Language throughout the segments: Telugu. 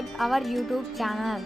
our YouTube channel.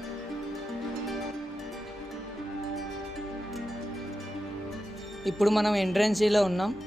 ఇప్పుడు మనం ఎంట్రన్సీలో ఉన్నాం.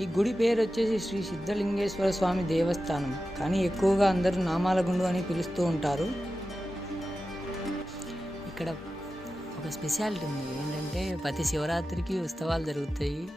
ఈ గుడి పేరు వచ్చేసి శ్రీ సిద్ధలింగేశ్వర స్వామి దేవస్థానం. కానీ ఎక్కువగా అందరూ నామాలగుండు అని పిలుస్తూ ఉంటారు. ఇక్కడ ఒక స్పెషాలిటీ ఉంది. ఏంటంటే ప్రతి శివరాత్రికి ఉత్సవాలు జరుగుతాయి.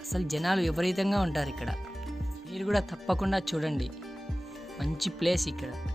అసలు జనాలు విపరీతంగా ఉంటారు ఇక్కడ. మీరు కూడా తప్పకుండా చూడండి. మంచి ప్లేస్ ఇక్కడ.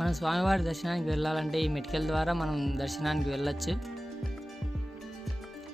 మనం స్వామివారి దర్శనానికి వెళ్ళాలంటే ఈ మెటికల్ ద్వారా మనం దర్శనానికి వెళ్ళచ్చు.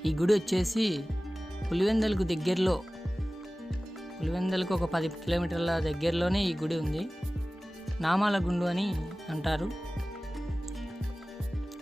ఈ గుడి వచ్చేసి పులివెందలకు దగ్గరలో పులివెందలకు ఒక పది కిలోమీటర్ల దగ్గరలోనే ఈ గుడి ఉంది. నామాల గుండు అని అంటారు.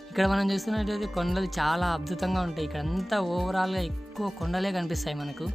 ఇక్కడ మనం చూస్తున్నట్టయితే కొండలు చాలా అద్భుతంగా ఉంటాయి. ఇక్కడ అంతా ఓవరాల్గా ఎక్కువ కొండలే కనిపిస్తాయి మనకు.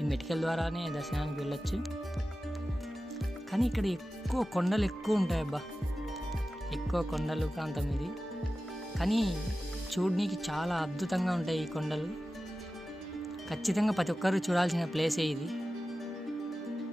ఈ మెటికల్ ద్వారానే దర్శనానికి వెళ్ళొచ్చు. కానీ ఇక్కడ ఎక్కువ కొండలు ఎక్కువ ఉంటాయి అబ్బా. ఎక్కువ కొండలు ప్రాంతం ఇది. కానీ చూడడానికి చాలా అద్భుతంగా ఉంటాయి ఈ కొండలు. ఖచ్చితంగా ప్రతి ఒక్కరు చూడాల్సిన ప్లేసే ఇది.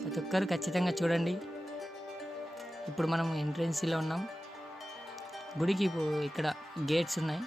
ప్రతి ఒక్కరు ఖచ్చితంగా చూడండి. ఇప్పుడు మనం ఎంట్రెన్సీలో ఉన్నాం. గుడికి ఇక్కడ గేట్స్ ఉన్నాయి.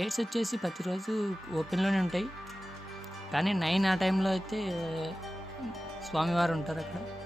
గేట్స్ వచ్చేసి ప్రతిరోజు ఓపెన్లోనే ఉంటాయి. కానీ నైన్ ఆ టైంలో అయితే స్వామివారు ఉంటారు అక్కడ.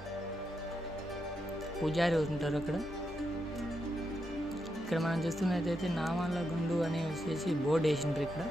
పూజారి ఉంటారు అక్కడ? ఇక్కడ మనం చూస్తున్నట్టయితే నామాల గుండు అని వచ్చేసి బోర్డు వేసిండ్రు ఇక్కడ.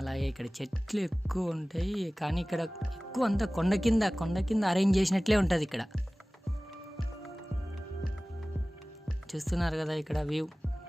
అలాగే ఇక్కడ చెట్లు ఎక్కువ ఉంటాయి కానీ ఇక్కడ ఎక్కువ అంతా కొండ కింద కొండ కింద అరేంజ్ చేసినట్లే ఉంటుంది ఇక్కడ. చూస్తున్నారు కదా ఇక్కడ వ్యూ.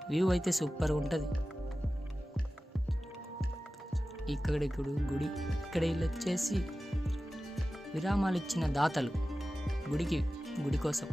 వ్యూ అయితే సూపర్ ఉంటుంది. ఇక్కడ ఇప్పుడు గుడి. ఇక్కడ వీళ్ళు వచ్చేసి విరామాలు ఇచ్చిన దాతలు. గుడికి గుడి కోసం.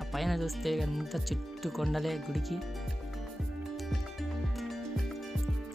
ఆ పైన చూస్తే అంత చుట్టూ కొండలే గుడికి.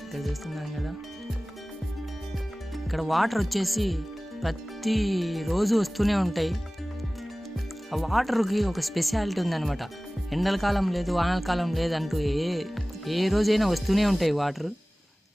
ఇక్కడ చూస్తున్నాం కదా. ఇక్కడ వాటర్ వచ్చేసి ప్రతి రోజు వస్తూనే ఉంటాయి. ఆ వాటర్కి ఒక స్పెషాలిటీ ఉందన్నమాట. ఎండల కాలం లేదు వానల కాలం లేదంటూ ఏ ఏ రోజైనా వస్తూనే ఉంటాయి వాటర్.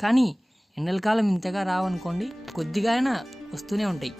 కానీ ఎండల కాలం ఇంతగా రావనుకోండి కొద్దిగా అయినా వస్తూనే ఉంటాయి.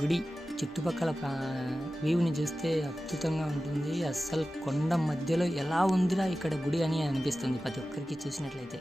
గుడి చుట్టుపక్కల వ్యూని చూస్తే అద్భుతంగా ఉంటుంది. అస్సలు కొండ మధ్యలో ఎలా ఉందిరా ఇక్కడ గుడి అని అనిపిస్తుంది ప్రతి ఒక్కరికి చూసినట్లయితే.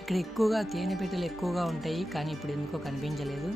ఇక్కడ ఎక్కువగా తేనెపెట్టెలు ఎక్కువగా ఉంటాయి కానీ ఇప్పుడు ఎందుకో కనిపించలేదు.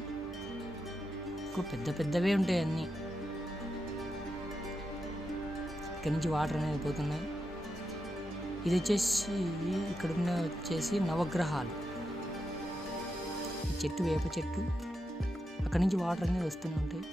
ఎక్కువ పెద్ద పెద్దవే ఉంటాయి అన్నీ. ఇక్కడ నుంచి వాటర్ అనేది పోతున్నాయి. ఇది వచ్చేసి ఇక్కడ ఉన్న వచ్చేసి నవగ్రహాలు. చెట్టు వేప చెట్టు. అక్కడ నుంచి వాటర్ అనేది వస్తూనే ఉంటాయి.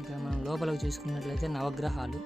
ఇక్కడ మనం లోపలకు చూసుకున్నట్లయితే నవగ్రహాలు.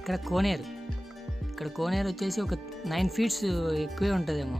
ఇక్కడ కోనేరు. ఇక్కడ కోనేరు వచ్చేసి ఒక నైన్ ఫీట్స్ ఎక్కువే ఉంటుందేమో.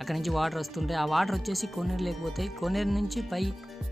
అక్కడ నుంచి వాటర్ వస్తుంటాయి ఆ వాటర్ వచ్చేసి కోనేరు లేకపోతాయి కోనేరు నుంచి పై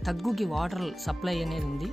తగ్గుకి వాటర్ సప్లై అనేది ఉంది.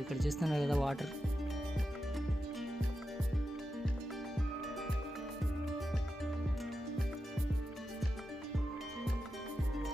ఇక్కడ చూస్తున్నారు కదా వాటర్.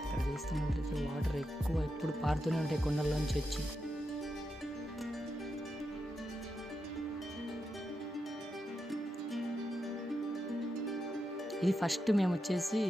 ఇక్కడ చూస్తున్నట్లయితే వాటర్ ఎక్కువ ఎప్పుడు పారుతూనే ఉంటాయి కొండల్లోంచి వచ్చి. ఇది ఫస్ట్ మేము వచ్చేసి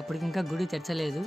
అప్పటికి ఇంకా గుడి తెరచలేదు.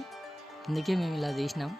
అందుకే మేము ఇలా తీసినాం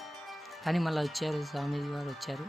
కానీ మళ్ళీ వచ్చారు స్వామీజీ వారు వచ్చారు.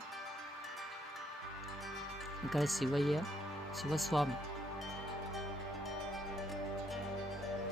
ఇక్కడ శివయ్య శివస్వామి.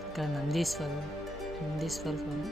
ఇక్కడ నందీశ్వరు Nandishwara Swami.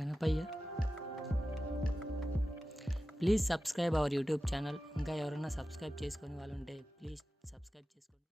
Ganapayya. Please subscribe our YouTube channel. ఇంకా ఎవరైనా సబ్స్క్రైబ్ చేసుకొని వాళ్ళు ఉంటే